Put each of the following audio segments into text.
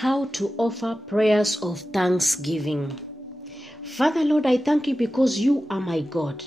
how to offer prayers of thanksgiving. Father Lord, I thank you because you are my God.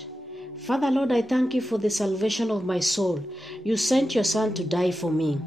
Father Lord, I thank you for the salvation of my soul. You sent your Son to die for me.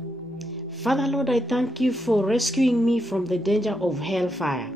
Father Lord, I thank you for rescuing me from the danger of hellfire.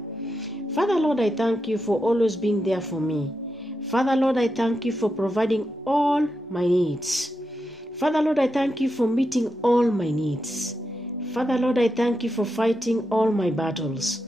Father Lord, I thank you for always being there for me. Father Lord, I thank you for providing all my needs. Father Lord, I thank you for meeting all my needs. Father Lord, I thank you for fighting all my battles.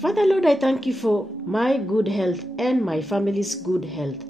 Father Lord, I thank you for my good health and my family's good health.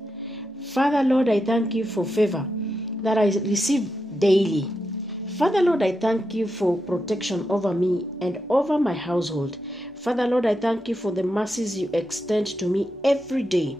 Father Lord, I thank you for favor that I receive daily. Father Lord, I thank you for protection over me and over my household. Father Lord, I thank you for the mercies you extend to me every day.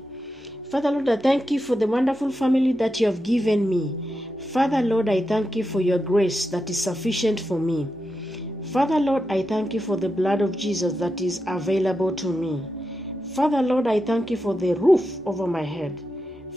Father Lord, I thank you for the wonderful family that you have given me. Father Lord, I thank you for your grace that is sufficient for me. Father Lord, I thank you for the blood of Jesus that is available to me. Father Lord, I thank you for the roof over my head.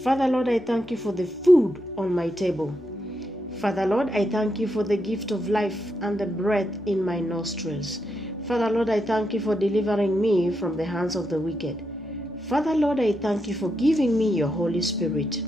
Father Lord, I thank you for the food on my table. Father Lord, I thank you for the gift of life and the breath in my nostrils. Father Lord, I thank you for delivering me from the hands of the wicked. Father Lord, I thank you for giving me your Holy Spirit.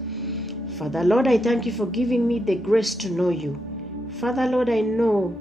Father Lord, I thank you for giving me the grace to know you. Father Lord, I know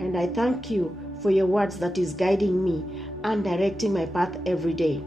and I thank you for your words that is guiding me and directing my path every day.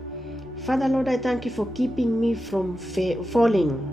Father Lord, I thank you for keeping me from fa- falling.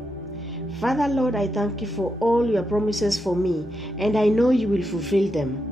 Father Lord, I thank you for all your promises for me, and I know you will fulfill them.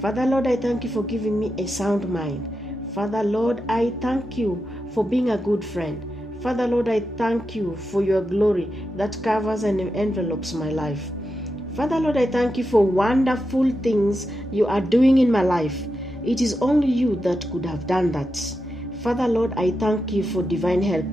Father Lord, I thank you for giving me a sound mind. Father Lord, I thank you for being a good friend. Father Lord, I thank you for your glory that covers and envelopes my life. Father Lord, I thank you for wonderful things you are doing in my life. It is only you that could have done that. Father Lord, I thank you for divine help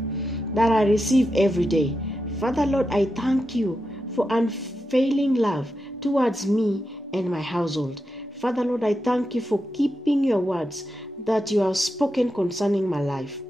that I receive every day. Father Lord, I thank you for unfailing love towards me and my household. Father Lord, I thank you for keeping your words that you have spoken concerning my life.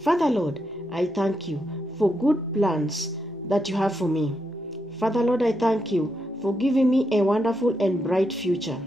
Father Lord, I thank you for good plans that you have for me. Father Lord, I thank you for giving me a wonderful and bright future.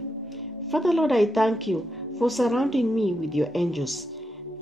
Father Lord, I thank you for surrounding me with your angels.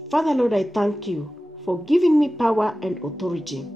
Father Lord, I thank you for giving me power and authority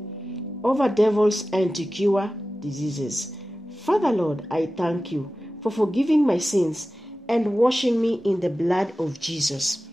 over devils and to cure diseases. Father Lord, I thank you for forgiving my sins and washing me in the blood of Jesus.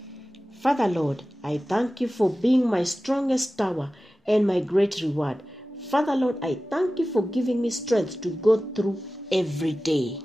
Father Lord, I thank you for being my strongest tower and my great reward. Father Lord, I thank you for giving me strength to go through every day.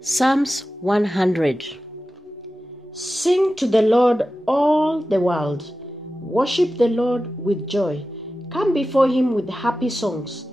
Psalms 100 Sing to the Lord all the world. Worship the Lord with joy. Come before him with happy songs.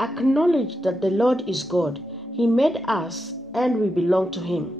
Acknowledge that the Lord is God. He made us and we belong to him.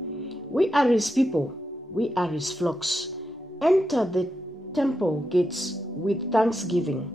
We are his people. We are his flocks. Enter the temple gates with thanksgiving.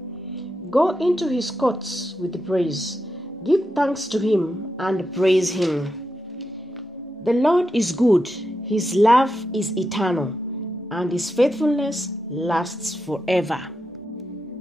Go into his courts with praise. Give thanks to him and praise him. The Lord is good, his love is eternal, and his faithfulness lasts forever.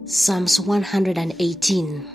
Psalms 118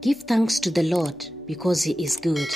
Give thanks to the Lord because he is good,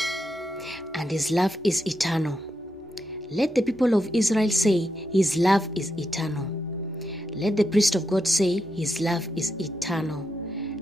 and his love is eternal. Let the people of Israel say, His love is eternal. Let the priest of God say, His love is eternal.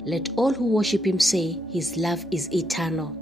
Let all who worship Him say, His love is eternal.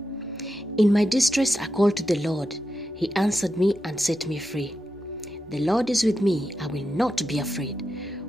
In my distress, I called to the Lord. He answered me and set me free. The Lord is with me. I will not be afraid.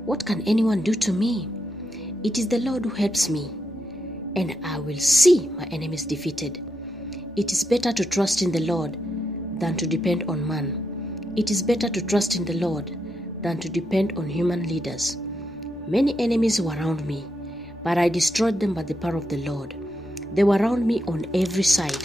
What can anyone do to me? It is the Lord who helps me, and I will see my enemies defeated. It is better to trust in the Lord than to depend on man. It is better to trust in the Lord than to depend on human leaders. Many enemies were around me, but I destroyed them by the power of the Lord. They were around me on every side,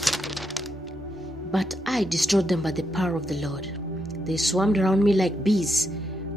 but I destroyed them by the power of the Lord. They swarmed around me like bees,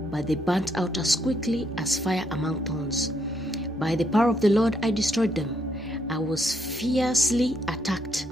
but they burnt out as quickly as fire among thorns. By the power of the Lord, I destroyed them. I was fiercely attacked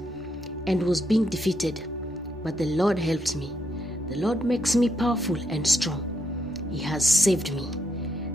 and was being defeated, but the Lord helped me. The Lord makes me powerful and strong. He has saved me.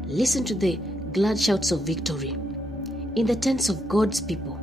Listen to the glad shouts of victory. In the tents of God's people,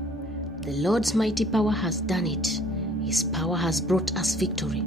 the Lord's mighty power has done it. His power has brought us victory.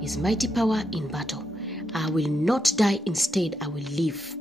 His mighty power in battle I will not die, instead, I will live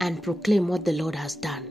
and proclaim what the Lord has done.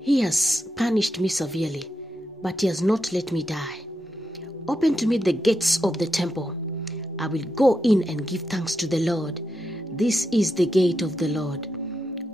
He has punished me severely, but He has not let me die. Open to me the gates of the temple. I will go in and give thanks to the Lord. This is the gate of the Lord.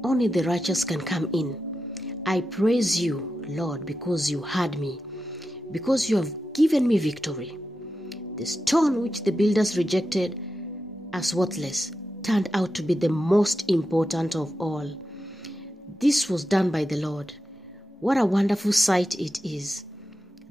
Only the righteous can come in. I praise you, Lord, because you heard me, because you have given me victory. The stone which the builders rejected as worthless turned out to be the most important of all. This was done by the Lord. What a wonderful sight it is.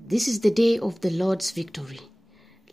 This is the day of the Lord's victory.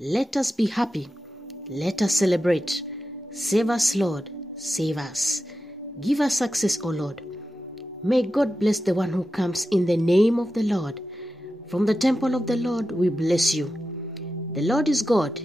Let us be happy. Let us celebrate. Save us, Lord. Save us. Give us success, O Lord. May God bless the one who comes in the name of the Lord. From the temple of the Lord, we bless you. The Lord is God.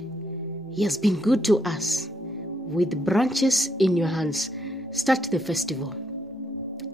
He has been good to us. With branches in your hands, start the festival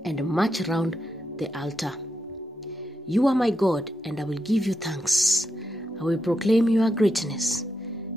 and march round the altar. You are my God, and I will give you thanks. I will proclaim your greatness.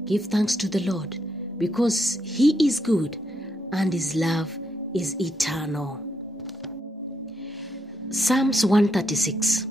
Give thanks to the Lord, because he is good, and his love is eternal. Psalms 136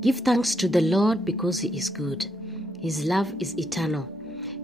Give thanks to the Lord because he is good. His love is eternal.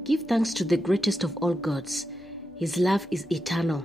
Give thanks to the greatest of all gods. His love is eternal.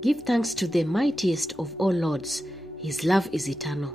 Give thanks to the mightiest of all lords. His love is eternal.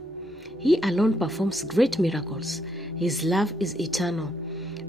He alone performs great miracles. His love is eternal.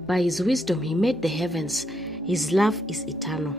By his wisdom, he made the heavens. His love is eternal.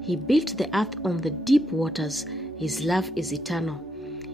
He built the earth on the deep waters. His love is eternal.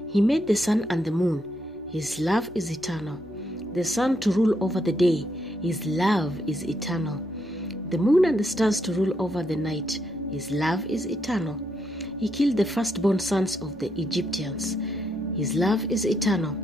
He made the sun and the moon. His love is eternal. The sun to rule over the day. His love is eternal. The moon and the stars to rule over the night. His love is eternal. He killed the firstborn sons of the Egyptians. His love is eternal.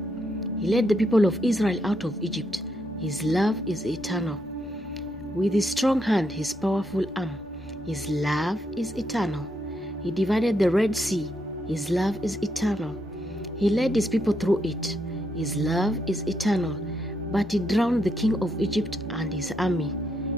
He led the people of Israel out of Egypt. His love is eternal. With his strong hand, his powerful arm, his love is eternal. He divided the Red Sea. His love is eternal. He led his people through it. His love is eternal. But he drowned the king of Egypt and his army.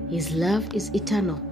His love is eternal.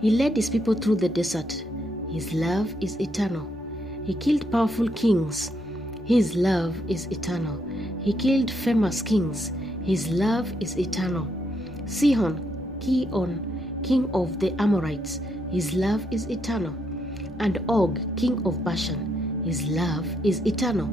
He led his people through the desert. His love is eternal. He killed powerful kings. His love is eternal. He killed famous kings. His love is eternal. Sihon, Kion, king of the Amorites, his love is eternal. And Og, king of Bashan, his love is eternal.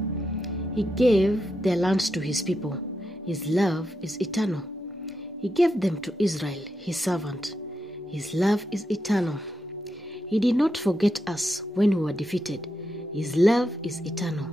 He gave their lands to his people. His love is eternal. He gave them to Israel, his servant. His love is eternal. He did not forget us when we were defeated. His love is eternal.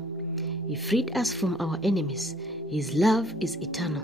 He freed us from our enemies. His love is eternal.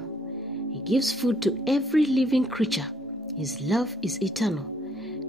He gives food to every living creature. His love is eternal.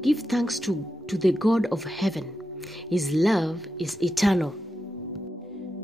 Give thanks to, to the God of heaven. His love is eternal.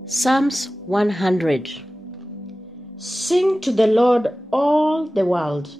Psalms 100 Sing to the Lord all the world.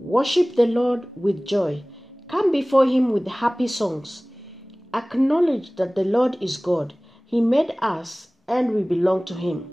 Worship the Lord with joy. Come before him with happy songs. Acknowledge that the Lord is God. He made us and we belong to him.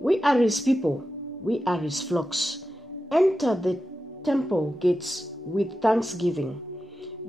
We are his people, we are his flocks. Enter the temple gates with thanksgiving.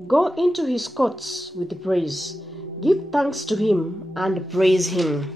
Go into his courts with praise. Give thanks to him and praise him.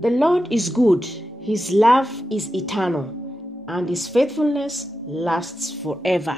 The Lord is good, his love is eternal, and his faithfulness lasts forever.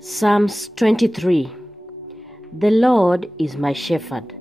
Psalms 23 The Lord is my shepherd,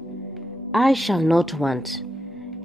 I shall not want.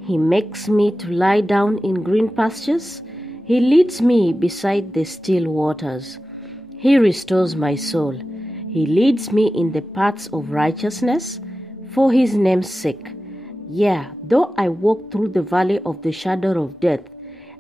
He makes me to lie down in green pastures. He leads me beside the still waters. He restores my soul. He leads me in the paths of righteousness for his name's sake. Yea, though I walk through the valley of the shadow of death,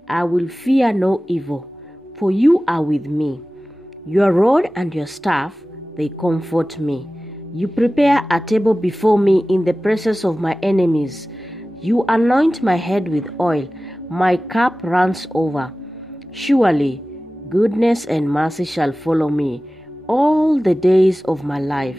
I will fear no evil, for you are with me. Your rod and your staff, they comfort me. You prepare a table before me in the presence of my enemies. You anoint my head with oil, my cup runs over. Surely goodness and mercy shall follow me all the days of my life,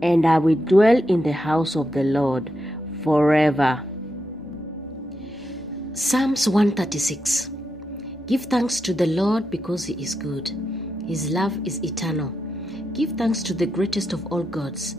and I will dwell in the house of the Lord forever. Psalms 136 Give thanks to the Lord because he is good. His love is eternal. Give thanks to the greatest of all gods.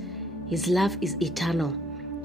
His love is eternal.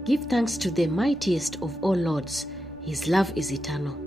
Give thanks to the mightiest of all lords. His love is eternal.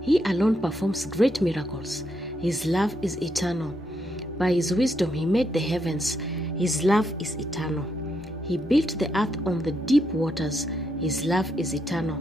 He alone performs great miracles. His love is eternal. By his wisdom, he made the heavens. His love is eternal. He built the earth on the deep waters. His love is eternal.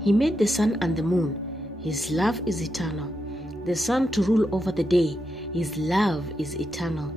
He made the sun and the moon. His love is eternal. The sun to rule over the day. His love is eternal.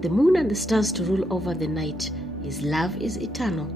The moon and the stars to rule over the night. His love is eternal.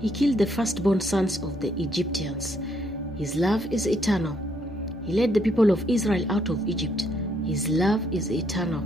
He killed the firstborn sons of the Egyptians. His love is eternal. He led the people of Israel out of Egypt. His love is eternal.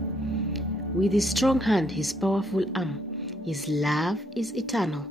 With his strong hand, his powerful arm, his love is eternal.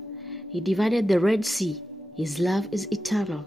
He divided the Red Sea. His love is eternal.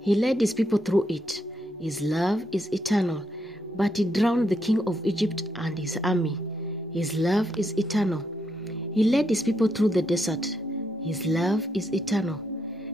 He led his people through it. His love is eternal. But he drowned the king of Egypt and his army. His love is eternal. He led his people through the desert. His love is eternal.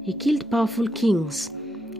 He killed powerful kings.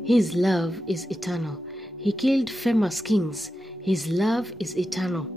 His love is eternal. He killed famous kings. His love is eternal.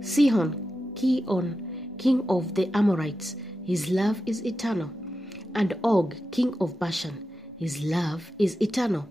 Sihon, Kion, king of the Amorites. His love is eternal. And Og, king of Bashan. His love is eternal.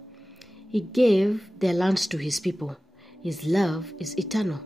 He gave their lands to his people. His love is eternal.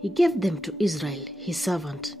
He gave them to Israel, his servant.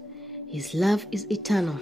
His love is eternal.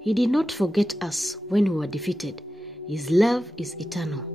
He did not forget us when we were defeated. His love is eternal.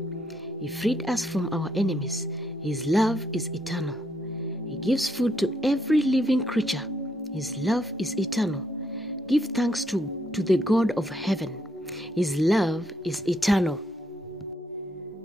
He freed us from our enemies. His love is eternal. He gives food to every living creature. His love is eternal. Give thanks to, to the God of heaven. His love is eternal.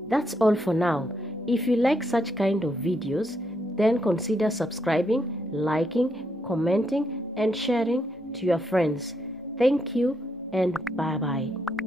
That's all for now. If you like such kind of videos, then consider subscribing, liking, commenting, and sharing to your friends. Thank you and bye bye.